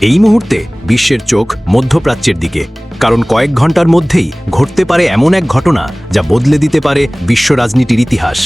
এই মুহূর্তে বিশ্বের চোখ মধ্যপ্রাচ্যের দিকে, কারণ কয়েক ঘণ্টার মধ্যেই ঘটতে পারে এমন এক ঘটনা যা বদলে দিতে পারে বিশ্ব রাজনীতির ইতিহাস।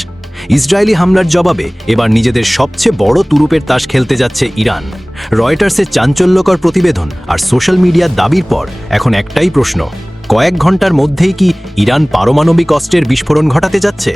ইসরায়েলি হামলার জবাবে এবার নিজেদের সবচেয়ে বড় তুরুপের তাস খেলতে যাচ্ছে ইরান। রয়টার্সের চাঞ্চল্যকর প্রতিবেদন আর সোশ্যাল মিডিয়ার দাবির পর এখন একটাই প্রশ্ন, কয়েক ঘণ্টার মধ্যেই কি ইরান পারমাণবিক অস্ত্রের বিস্ফোরণ ঘটাতে যাচ্ছে?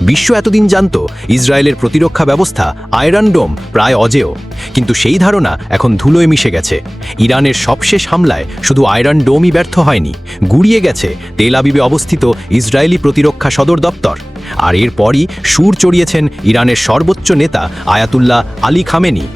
বিশ্ব এতদিন জানত, ইসরায়েলের প্রতিরক্ষা ব্যবস্থা আয়রন ডোম প্রায় অজেয়। কিন্তু সেই ধারণা এখন ধুলোয় মিশে গেছে। ইরানের সবশেষ হামলায় শুধু আয়রন ডোমই ব্যর্থ হয়নি, গুড়িয়ে গেছে তেল আবিবে অবস্থিত ইসরায়েলি প্রতিরক্ষা সদর দপ্তর। আর এরপরই সুর চড়িয়েছেন ইরানের সর্বোচ্চ নেতা আয়াতুল্লাহ আলী খামেনি।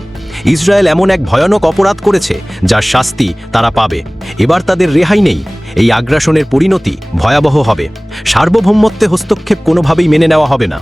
ইসরায়েল এমন এক ভয়ানক অপরাধ করেছে, যার শাস্তি তারা পাবে। এবার তাদের রেহাই নেই এই আগ্রাসনের পরিণতি ভয়াবহ হবে। সার্বভৌমত্বে হস্তক্ষেপ কোনোভাবেই মেনে নেওয়া হবে না।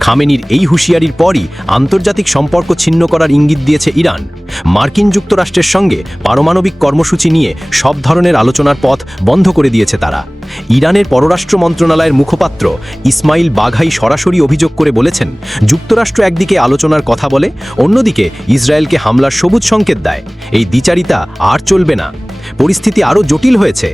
খামেনির এই হুঁশিয়ারির পরই আন্তর্জাতিক সম্পর্ক ছিন্ন করার ইঙ্গিত দিয়েছে ইরান। মার্কিন যুক্তরাষ্ট্রের সঙ্গে পারমাণবিক কর্মসূচি নিয়ে সব ধরনের আলোচনার পথ বন্ধ করে দিয়েছে তারা। ইরানের পররাষ্ট্র মন্ত্রণালয়ের মুখপাত্র ইসমাইল বাঘাই সরাসরি অভিযোগ করে বলেছেন, যুক্তরাষ্ট্র একদিকে আলোচনার কথা বলে, অন্যদিকে ইসরায়েলকে হামলার সবুজ সংকেত দেয়। এই দ্বিচারিতা আর চলবে না। পরিস্থিতি আরও জটিল হয়েছে,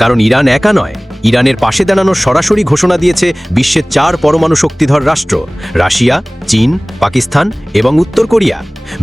কারণ ইরান একা নয়। ইরানের পাশে দাঁড়ানোর সরাসরি ঘোষণা দিয়েছে বিশ্বের চার পরমাণু শক্তিধর রাষ্ট্র, রাশিয়া, চীন, পাকিস্তান এবং উত্তর কোরিয়া।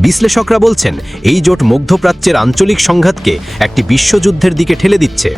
বিশ্লেষকরা বলছেন, এই জোট মধ্যপ্রাচ্যের আঞ্চলিক সংঘাতকে একটি বিশ্বযুদ্ধের দিকে ঠেলে দিচ্ছে।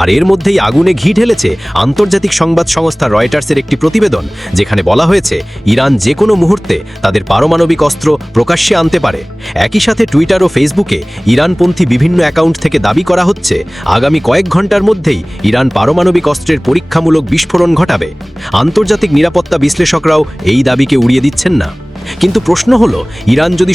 আর এর মধ্যেই আগুনে ঘি ঢেলেছে আন্তর্জাতিক সংবাদ সংস্থা রয়টার্সের একটি প্রতিবেদন, যেখানে বলা হয়েছে, ইরান যে কোনো মুহূর্তে তাদের পারমাণবিক অস্ত্র প্রকাশ্যে আনতে পারে। একই সাথে টুইটার ও ফেসবুকে ইরানপন্থী বিভিন্ন অ্যাকাউন্ট থেকে দাবি করা হচ্ছে, আগামী কয়েক ঘণ্টার মধ্যেই ইরান পারমাণবিক অস্ত্রের পরীক্ষামূলক বিস্ফোরণ ঘটাবে। আন্তর্জাতিক নিরাপত্তা বিশ্লেষকরাও এই দাবিকে উড়িয়ে দিচ্ছেন না। কিন্তু প্রশ্ন হলো, ইরান যদি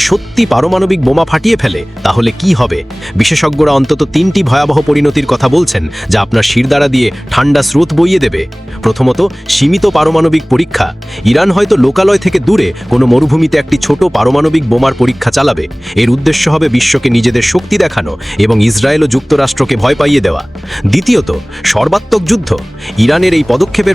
সত্যি পারমাণবিক বোমা ফাটিয়ে ফেলে, তাহলে কি হবে? বিশেষজ্ঞরা অন্তত তিনটি ভয়াবহ পরিণতির কথা বলছেন, যা আপনার শিরদাঁড়া দিয়ে ঠান্ডা স্রোত বইয়ে দেবে। প্রথমত, সীমিত পারমাণবিক পরীক্ষা। ইরান হয়তো লোকালয় থেকে দূরে কোনো মরুভূমিতে একটি ছোট পারমাণবিক বোমার পরীক্ষা চালাবে। এর উদ্দেশ্য হবে বিশ্বকে নিজেদের শক্তি দেখানো এবং ইসরায়েল ও যুক্তরাষ্ট্রকে ভয় পাইয়ে দেওয়া। দ্বিতীয়ত, সর্বাত্মক যুদ্ধ। ইরানের এই পদক্ষেপের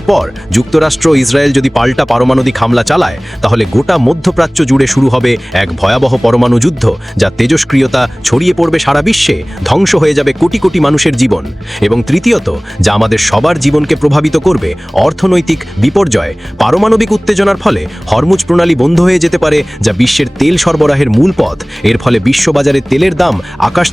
পর, যুক্তরাষ্ট্র ইসরায়েল যদি পাল্টা পারমাণবিক হামলা চালায়, তাহলে গোটা মধ্যপ্রাচ্য জুড়ে শুরু হবে এক ভয়াবহ পরমাণু যুদ্ধ, যা তেজস্ক্রিয়তা ছড়িয়ে পড়বে সারা বিশ্বে, ধ্বংস হয়ে যাবে কোটি কোটি মানুষের জীবন। এবং তৃতীয়ত, যা আমাদের সবার জীবনকে প্রভাবিত করবে, অর্থনৈতিক বিপর্যয়, পারমাণবিক উত্তেজনার ফলে হরমুজ প্রণালী বন্ধ হয়ে যেতে পারে, যা বিশ্বের তেল সরবরাহের মূল পথ। এর ফলে বিশ্ববাজারে তেলের দাম আকাশ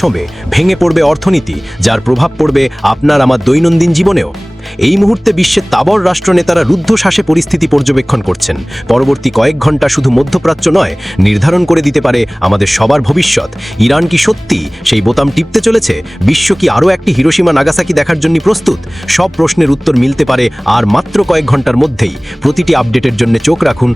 ছোঁবে, ভেঙে পড়বে অর্থনীতি, যার প্রভাব পড়বে আপনার আমার দৈনন্দিন জীবনেও। এই মুহূর্তে বিশ্বের তাবর রাষ্ট্রনেতারা রুদ্ধশ্বাসে পরিস্থিতি পর্যবেক্ষণ করছেন। পরবর্তী কয়েক ঘণ্টা শুধু মধ্যপ্রাচ্য নয়, নির্ধারণ করে দিতে পারে আমাদের সবার ভবিষ্যৎ। ইরান কি সত্যি সেই বোতাম টিপতে চলেছে? বিশ্ব কি আরও একটি হিরোসীমা নাগাসাকি দেখার জন্য প্রস্তুত? সব প্রশ্নের উত্তর মিলতে পারে আর মাত্র কয়েক ঘণ্টার মধ্যেই। প্রতিটি আপডেটের জন্য চোখ রাখুন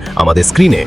আমাদের স্ক্রিনে।